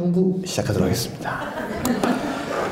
3부 시작하도록 하겠습니다.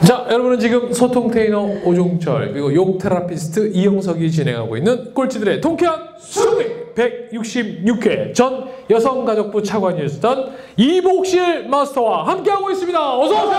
자, 여러분은 지금 소통 테이너 오종철 그리고 욕 테라피스트 이영석이 진행하고 있는 꼴찌들의 통쾌한 수능 166회 전 여성가족부 차관이었던 이복실 마스터와 함께하고 있습니다. 어서 오세요.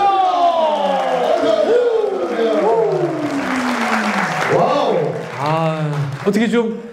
아, 어떻게 좀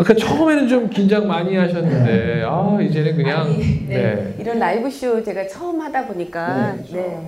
아까 처음에는 좀 긴장 많이 하셨는데 아 이제는 그냥 아니, 네. 네. 이런 라이브 쇼 제가 처음 하다 보니까 네.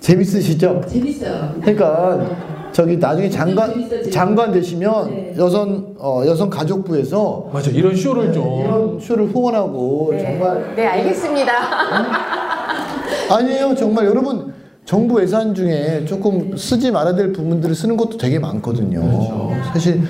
재밌으시죠? 재밌어요. 그러니까 저기 나중에 장관 재밌어, 재밌어. 장관 되시면 네. 여성 어, 여성 가족부에서 맞아 이런 쇼를 좀 이런 쇼를 후원하고 네. 정말 네, 알겠습니다. 아니에요 정말 여러분 정부 예산 중에 조금 쓰지 말아야 될 부분들을 쓰는 것도 되게 많거든요. 그렇죠. 사실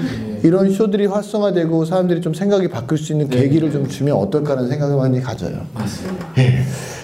이런 쇼들이 활성화되고 사람들이 좀 생각이 바뀔 수 있는 네. 계기를 좀 주면 어떨까라는 생각을 많이 가져요.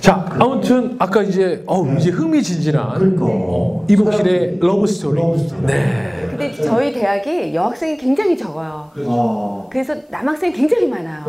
자, 아무튼 아까 이제 어 이제 흥미진진한 어, 이복실의 러브 스토리. 네. 근데 저희 대학이 여학생이 굉장히 적어요. 어. 그래서 남학생이 굉장히 많아요.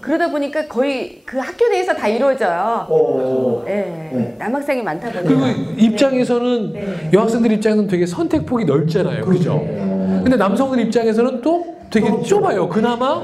그러다 보니까 거의 그 학교 내에서 다 이루어져요. 어. 네. 네. 남학생이 많다 그리고 보니까. 입장에서는 네. 여학생들 입장에서는 되게 선택폭이 넓잖아요. 그죠? 근데 남성들 입장에서는 또 되게 좁아요. 그나마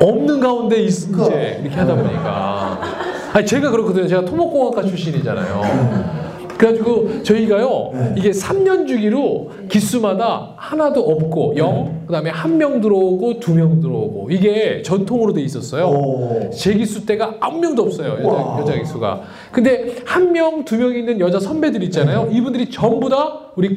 없는 가운데 있, 이제 이렇게 하다 보니까. 아니 제가 그렇거든요. 제가 토목공학과 출신이잖아요. 그래가지고 저희가요 이게 3년 주기로 기수마다 하나도 없고 0 그다음에 한 명 들어오고 두 명 들어오고 이게 전통으로 돼 있었어요. 오. 제 기수 때가 아무 명도 없어요 여자, 와. 여자 기수가. 근데 한 명 두 명 있는 여자 선배들 있잖아요. 이분들이 전부 다 우리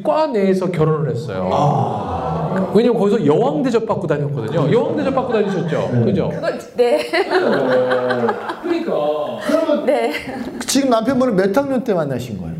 과 내에서 결혼을 했어요. 왜냐면 거기서 여왕 대접 받고 다녔거든요. 여왕 대접 받고 다니셨죠, 그죠? 그거 네. 그러니까. 네. 지금 남편분은 몇 학년 때 만나신 거예요?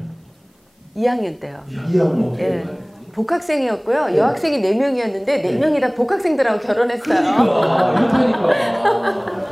2학년 때요. 2학년 예. 복학생이었고요. 여학생이 4명이었는데 4명이 다 복학생들하고 결혼했어요.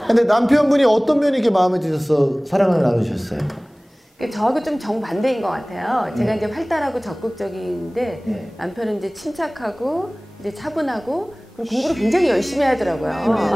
근데 남편분이 어떤 면이 이렇게 마음에 드셔서 사랑을 나누셨어요? 그 저하고 좀 정반대인 것 같아요. 제가 이제 활달하고 적극적인데 네. 남편은 이제 침착하고 이제 차분하고 그리고 공부를 굉장히 열심히 하더라고요.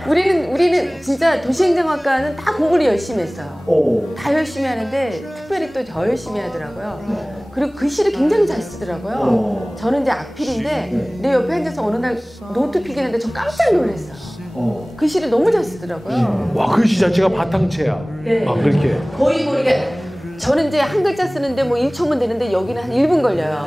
우리는 우리는 진짜 도시행정학과는 다 공부를 열심히 했어요. 오. 다 열심히 하는데 특별히 또 더 열심히 하더라고요. 그리고 글씨를 굉장히 잘 쓰더라고요. 어. 저는 이제 악필인데 내 옆에 앉아서 어느 날 노트 필기하는데 저 깜짝 놀랐어요. 어. 글씨를 너무 잘 쓰더라고요. 와 글씨 자체가 바탕체야. 네. 아 그렇게. 거의 모르게 저는 이제 한 글자 쓰는데 뭐 1초면 되는데 여기는 한 1분 걸려요.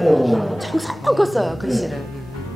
어. 정성껏 써요 글씨를.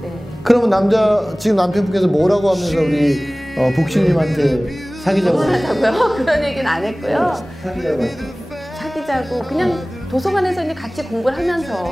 네. 그러면 남자 지금 남편분께서 뭐라고 하면서 우리 어, 복신님한테 사귀자고 하자고요? 그런 얘기는 안 했고요. 사귀자고 했어요? 사귀자고 그냥 도서관에서 이제 같이 공부를 하면서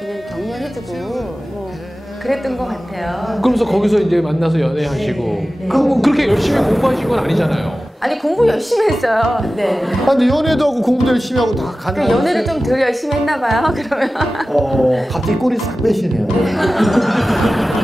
그냥 격려해주고 뭐 그랬던 것 같아요. 그러면서 거기서 이제 만나서 연애하시고. 그럼 뭐 그렇게 열심히 공부하신 건 아니잖아요. 아니 공부 열심히 했어요. 네. 아 근데 연애도 하고 공부도 열심히 하고 다그 가능. 연애를 좀 덜 열심히 했나 봐요. 그러면 어 갑자기 꼬리 싹 빼시네요.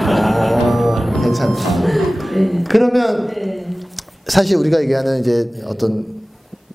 어 괜찮다. 그러면 사실 우리가 얘기하는 이제 어떤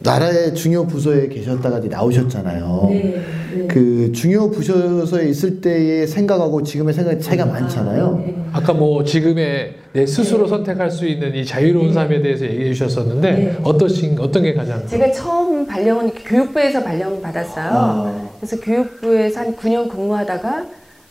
나라의 중요 부서에 계셨다가 이제 나오셨잖아요. 네, 네. 그 중요 부서에 있을 때의 생각하고 지금의 생각이 차이가 많잖아요. 네. 아까 뭐 지금의 내 스스로 선택할 수 있는 이 자유로운 삶에 대해서 얘기해 주셨었는데 네. 어떠신 어떤 게 가장 제가 처음 발령은 교육부에서 발령 받았어요. 아. 그래서 교육부에서 한 9년 근무하다가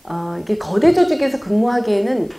어, 이게 거대 조직에서 근무하기에는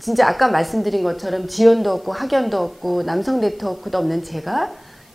진짜 아까 말씀드린 것처럼 지원도 없고 학연도 없고 남성 네트워크도 없는 제가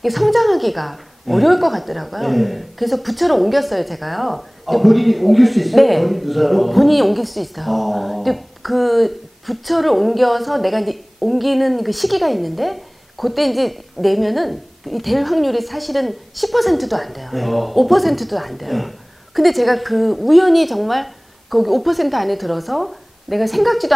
성장하기가 어려울 것 같더라고요. 네. 그래서 부처를 옮겼어요, 제가요. 아, 본인이 옮길 수 있어요? 네. 본인 누사로? 본인이 옮길 수 있어요. 아. 근데 그 부처를 옮겨서 내가 이제 옮기는 그 시기가 있는데 그때 이제 내면은 이될 확률이 사실은 10%도 안 돼요. 네. 5%도 안 돼요. 근데 제가 그 우연히 정말 거기 5% 안에 들어서 내가 생각지도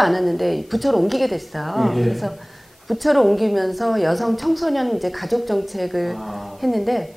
않았는데 부처를 옮기게 됐어요. 예. 그래서 부처를 옮기면서 여성 청소년 이제 가족 정책을 아. 했는데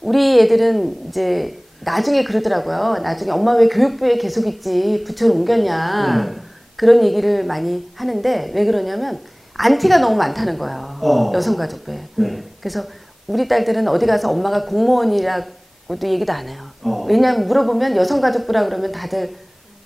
우리 애들은 이제 나중에 그러더라고요. 나중에 엄마 왜 교육부에 계속 있지 부처를 옮겼냐 네. 그런 얘기를 많이 하는데 왜 그러냐면 안티가 너무 많다는 거예요. 어. 여성가족부에. 네. 그래서 우리 딸들은 어디 가서 엄마가 공무원이라고도 얘기도 안 해요. 어. 왜냐하면 물어보면 여성가족부라 그러면 다들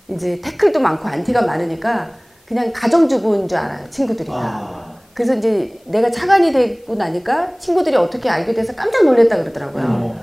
이제 태클도 많고 안티가 많으니까 그냥 가정주부인 줄 알아요 친구들이 다. 아. 그래서 이제 내가 차관이 되고 나니까 친구들이 어떻게 알게 돼서 깜짝 놀랐다 그러더라고요.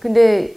근데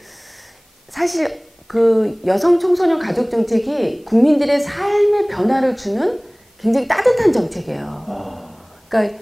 사실 그 여성 청소년 가족 정책이 국민들의 삶의 변화를 주는 굉장히 따뜻한 정책이에요. 그러니까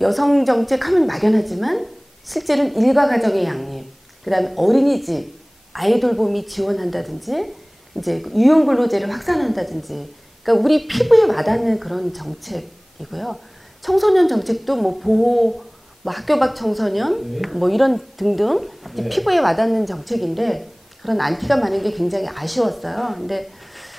여성 정책 하면 막연하지만 실제로는 일가 가정의 양립, 그 다음에 어린이집, 아이 돌봄이 지원한다든지 이제 그 유용근로제를 확산한다든지 그러니까 우리 피부에 와닿는 그런 정책이고요. 청소년 정책도 뭐 보호 뭐 학교 밖 청소년 뭐 이런 등등 이 피부에 와닿는 정책인데 그런 안티가 많은 게 굉장히 아쉬웠어요. 근데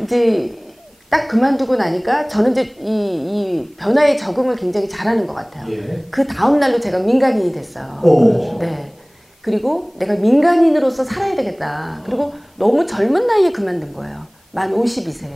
이제 딱 그만두고 나니까 저는 이제 이, 이 변화에 적응을 굉장히 잘하는 것 같아요. 그 다음 날로 제가 민간인이 됐어요. 네. 그리고 내가 민간인으로서 살아야 되겠다. 그리고 너무 젊은 나이에 그만둔 거예요. 만 52세.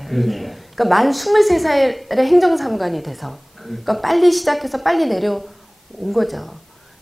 그러니까 만 23살에 행정사무관이 돼서. 그러니까 빨리 시작해서 빨리 내려온 거죠.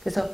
그래서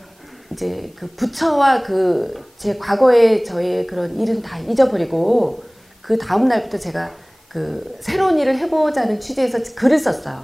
이제 그 부처와 그 제 과거의 저의 그런 일은 다 잊어버리고 그 다음 날부터 제가 그 새로운 일을 해보자는 취지에서 글을 썼어요.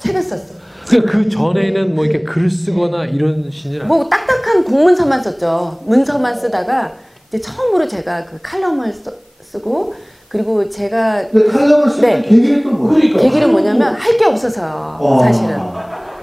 책을 썼어요. 그러니까 그 전에는 뭐 이렇게 글을 쓰거나 이런 신이. 뭐 딱딱한 공문서만 썼죠. 문서만 쓰다가 이제 처음으로 제가 그 칼럼을 써- 쓰고 그리고 제가 근데 칼럼을 쓰는 네. 계기는 또 뭐예요? 계기는 뭐냐면 할 게 없어서요. 어. 사실은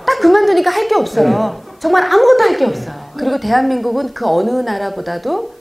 딱 그만두니까 할 게 없어요. 정말 아무것도 할 게 없어요. 그리고 대한민국은 그 어느 나라보다도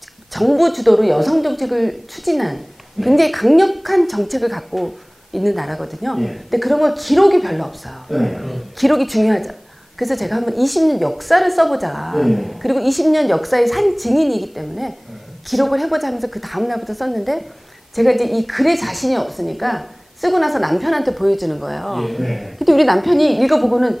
정부 주도로 여성 정책을 추진한 굉장히 강력한 정책을 갖고 있는 나라거든요. 예. 근데 그런 걸 기록이 별로 없어요. 네. 기록이 중요하죠. 그래서 제가 한번 20년 역사를 써보자. 네. 그리고 20년 역사의 산 증인이기 때문에 기록을 해보자 하면서 그 다음날부터 썼는데 제가 이제 이 글에 자신이 없으니까 쓰고 나서 남편한테 보여주는 거예요. 네. 근데 우리 남편이 읽어보고는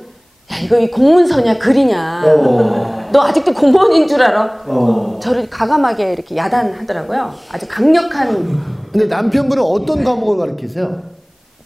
야 이거 이 공문서냐 글이냐 어. 너 아직도 공무원인 줄 알아? 어. 저를 가감하게 이렇게 야단하더라고요. 아주 강력한 근데 남편분은 어떤 과목을 가르치세요?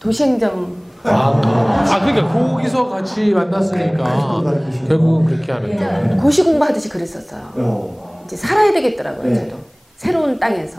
도시행정 아 그러니까 거기서 같이 만났으니까 결국은 그렇게 하는 거예요. 고시 공부하듯이 글을 썼어요. 어. 이제 살아야 되겠더라고요, 네. 저도. 새로운 땅에서.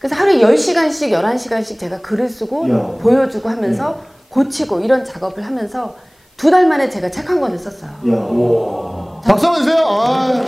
그래서 하루에 10시간씩, 11시간씩 제가 글을 쓰고 야. 보여주고 하면서 고치고 이런 작업을 하면서 두 달 만에 제가 책 한 권을 썼어요. 야. 박수 한번 주세요. 아.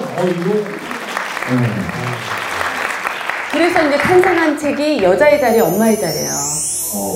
그래서 이제 탄생한 책이 여자의 자리, 엄마의 자리예요.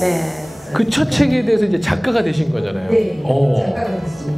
네. 그 첫 책에 대해서 이제 작가가 되신 거잖아요. 네, 어.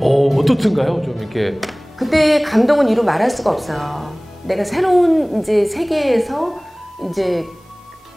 어 어떻든가요? 좀 이렇게 그때 감동은 이루 말할 수가 없어요. 내가 새로운 이제 세계에서 이제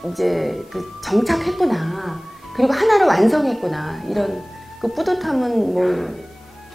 이제 그 정착했구나. 그리고 하나를 완성했구나. 이런 그 뿌듯함은 뭐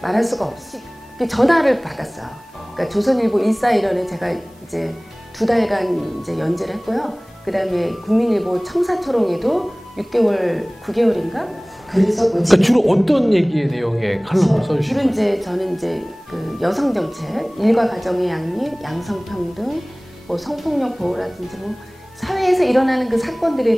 말할 수가 없이 그 전화를 받았어요. 그러니까 조선일보 일사일원에 제가 이제 두 달간 이제 연재를 했고요. 그 다음에 국민일보 청사초롱에도 6개월, 9개월인가 글을 썼고 그러니까 주로 어떤 얘기의 내용의 칼럼을 써주시는 주로 이제 저는 이제 그 여성 정책, 일과 가정의 양립, 양성 평등, 뭐 성폭력 보호라든지 뭐 사회에서 일어나는 그 사건들에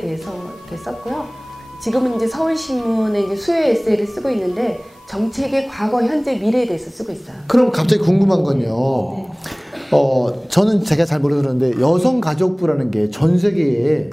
대해서 이렇게 썼고요. 지금은 이제 서울신문에 이제 수요 에세이를 쓰고 있는데 정책의 과거, 현재, 미래에 대해서 쓰고 있어요. 그럼 갑자기 궁금한 건요. 어, 저는 제가 잘 모르는데 여성 가족부라는 게 전 세계에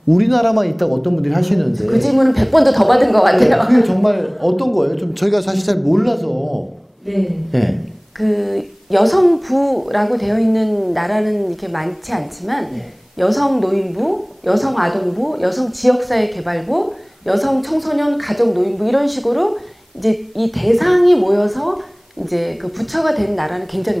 우리나라만 있다고 어떤 분들이 하시는데 그 질문은 100번도 더 받은 것 같아요. 그게 정말 어떤 거예요? 좀 저희가 사실 잘 몰라서. 네. 예. 그 여성부라고 되어 있는 나라는 이렇게 많지 않지만 네. 여성 노인부, 여성 아동부, 여성 지역사회 개발부, 여성 청소년 가족 노인부 이런 식으로 이제 이 대상이 모여서 이제 그 부처가 된 나라는 굉장히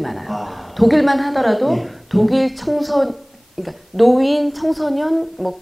많아요. 아. 독일만 하더라도 네. 독일 청소 그러니까 노인, 청소년, 뭐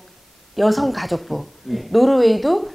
여성 가족부, 예. 노르웨이도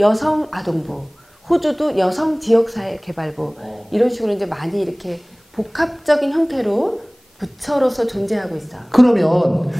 여성 아동부, 호주도 여성 지역사회 개발부 어. 이런 식으로 이제 많이 이렇게 복합적인 형태로 부처로서 존재하고 있어요. 그러면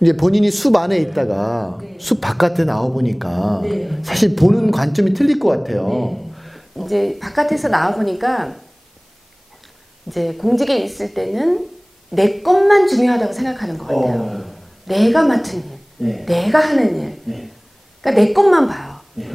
이제 본인이 숲 안에 있다가 네. 숲 바깥에 나와 보니까 네. 사실 보는 관점이 틀릴 것 같아요. 이제 바깥에서 나와 보니까 이제 공직에 있을 때는 내 것만 중요하다고 생각하는 것 같아요. 어. 내가 맡은 일, 네. 내가 하는 일. 네. 그러니까 내 것만 봐요. 네.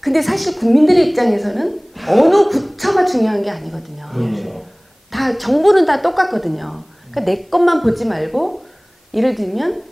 근데 사실 국민들의 입장에서는 어느 부처가 중요한 게 아니거든요. 그렇죠. 다 정부는 다 똑같거든요. 그러니까 내 것만 보지 말고 예를 들면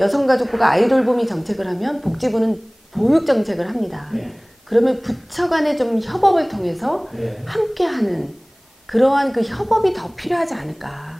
여성가족부가 아이돌봄이 정책을 하면 복지부는 보육 정책을 합니다. 네. 그러면 부처 간의 좀 협업을 통해서 네. 함께하는 그러한 그 협업이 더 필요하지 않을까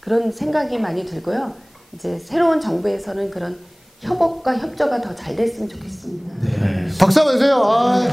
그런 생각이 많이 들고요. 이제 새로운 정부에서는 그런 협업과 협조가 더 잘 됐으면 좋겠습니다. 네. 박수 한번 주세요. 아.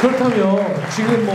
그렇다면 지금 뭐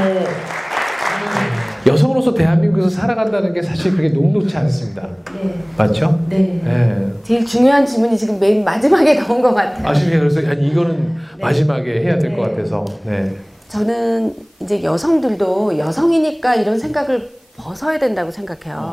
여성으로서 대한민국에서 살아간다는 게 사실 그렇게 녹록지 않습니다. 네. 맞죠? 네. 네. 제일 중요한 질문이 지금 맨 마지막에 나온 것 같아요. 아쉽게 그래서 아니, 이거는 네. 마지막에 해야 될것 네. 같아서. 네. 저는 이제 여성들도 여성이니까 이런 생각을 벗어야 된다고 생각해요.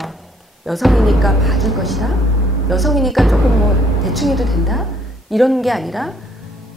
여성이니까 봐줄 것이다. 여성이니까 조금 뭐 대충 해도 된다. 이런 게 아니라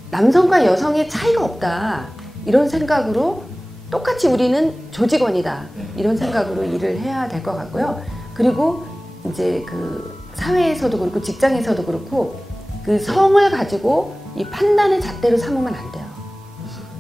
남성과 여성의 차이가 없다. 이런 생각으로 똑같이 우리는 조직원이다. 이런 생각으로 일을 해야 될 것 같고요. 그리고 이제 그 사회에서도 그렇고 직장에서도 그렇고 그 성을 가지고 이 판단의 잣대로 삼으면 안 돼요.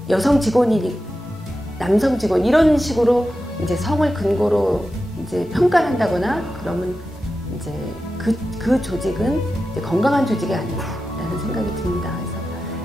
여성 직원이니 남성 직원 이런 식으로 이제 성을 근거로 이제 평가를 한다거나 그러면 이제 그, 그 조직은 이제 건강한 조직이 아니라는 생각이 듭니다. 그래서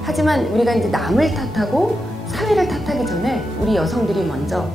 하지만 우리가 이제 남을 탓하고 사회를 탓하기 전에 우리 여성들이 먼저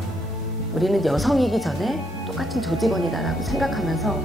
우리는 여성이기 전에 똑같은 조직원이다라고 생각하면서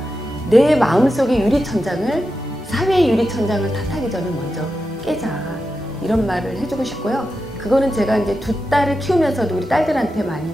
내 마음속의 유리천장을 사회의 유리천장을 탓하기 전에 먼저 깨자 이런 말을 해주고 싶고요. 그거는 제가 이제 두 딸을 키우면서도 우리 딸들한테 많이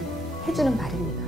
해주는 말입니다.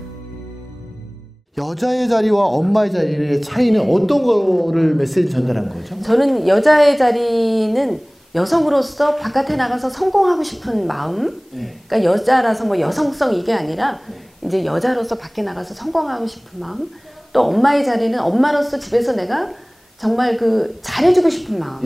여자의 자리와 엄마의 자리의 차이는 어떤 거를 메시지 전달한 거죠? 저는 여자의 자리는 여성으로서 바깥에 나가서 성공하고 싶은 마음, 그러니까 여자라서 뭐 여성성 이게 아니라 이제 여자로서 밖에 나가서 성공하고 싶은 마음, 또 엄마의 자리는 엄마로서 집에서 내가 정말 그 잘해주고 싶은 마음,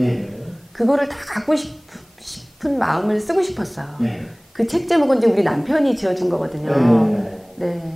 그거를 다 갖고 싶, 싶은 마음을 쓰고 싶었어요. 그 책 제목은 이제 우리 남편이 지어준 거거든요. 네.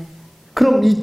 그럼 이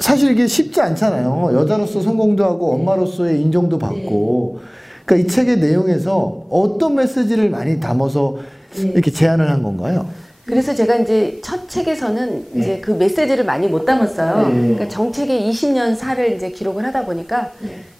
사실 이게 쉽지 않잖아요. 여자로서 성공도 하고 엄마로서의 인정도 받고. 그러니까 이 책의 내용에서 어떤 메시지를 많이 담아서 이렇게 제안을 한 건가요? 그래서 제가 이제 첫 책에서는 이제 그 메시지를 많이 못 담았어요. 네. 그러니까 정책의 20년 사를 이제 기록을 하다 보니까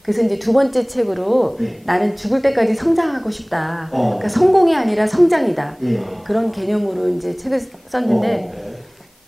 그래서 이제 두 번째 책으로 나는 죽을 때까지 성장하고 싶다. 어. 그러니까 성공이 아니라 성장이다. 예. 그런 개념으로 이제 책을 썼는데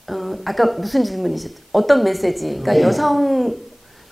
어, 아까 무슨 질문이셨죠? 어떤 메시지? 그러니까 네. 여성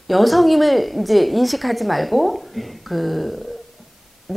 여성임을 이제 인식하지 말고 그는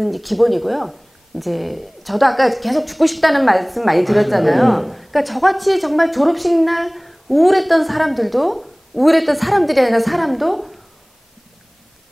이제 기본이고요. 이제 저도 아까 계속 죽고 싶다는 말씀 많이 드렸잖아요. 그러니까 저같이 정말 졸업식 날 우울했던 사람들도 우울했던 사람들이 아니라 사람도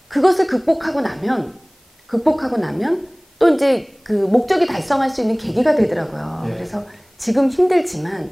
그것을 극복하고 나면 극복하고 나면 또 이제 그 목적이 달성할 수 있는 계기가 되더라고요. 그래서 지금 힘들지만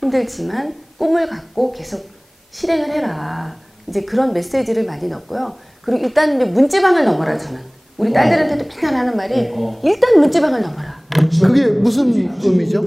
힘들지만 꿈을 갖고 계속 실행을 해라. 이제 그런 메시지를 많이 넣었고요. 그리고 일단 이제 문지방을 넘어라 저는. 우리 딸들한테도 맨날 하는 말이 일단 문지방을 넘어라. 그게 무슨 의미죠?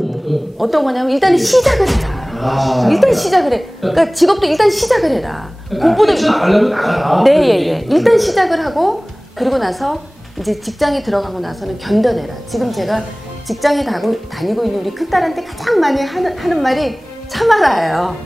어떤 거냐면 일단은 시작을 해라. 일단 시작을 해. 그러니까 직업도 일단 시작을 해라. 공부도 알려면 나가라. 네, 예, 예. 일단 시작을 하고 그리고 나서 이제 직장에 들어가고 나서는 견뎌내라. 지금 제가 직장에 다고, 다니고 있는 우리 큰딸한테 가장 많이 하는, 하는 말이 참아라예요.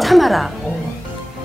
참아라.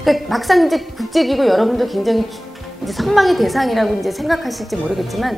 그러니까 막상 이제 국제기구 여러분도 굉장히 기- 이제 선망의 대상이라고 이제 생각하실지 모르겠지만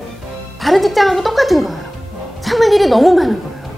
다른 직장하고 똑같은 거예요. 참을 일이 너무 많은 거예요.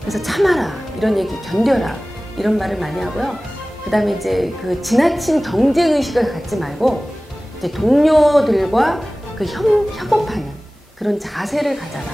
그래서 참아라 이런 얘기 견뎌라 이런 말을 많이 하고요. 그다음에 이제 그 지나친 경쟁 의식을 갖지 말고 이제 동료들과 그 협, 협업하는 그런 자세를 가져라.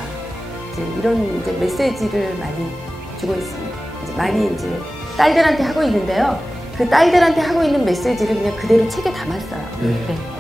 이제 이런 이제 메시지를 많이 주고 있습니다. 이제 많이 이제 딸들한테 하고 있는데요. 그 딸들한테 하고 있는 메시지를 그냥 그대로 책에 담았어요. 네. 주세요.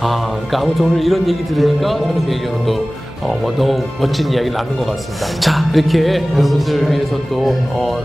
아, 그러니까 아무튼 오늘 이런 얘기 들으니까 개인적으로 또 어, 뭐 너무 멋진 이야기 나눈 것 같습니다. 자, 이렇게 여러분들 위해서 또 어,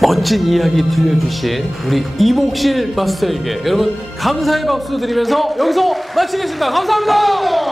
멋진 이야기 들려주신 우리 이복실 마스터에게 여러분 감사의 박수 드리면서 여기서 마치겠습니다. 감사합니다.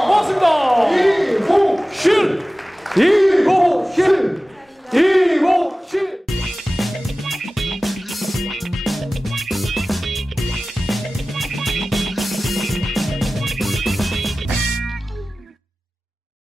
고맙습니다. 이복실 이복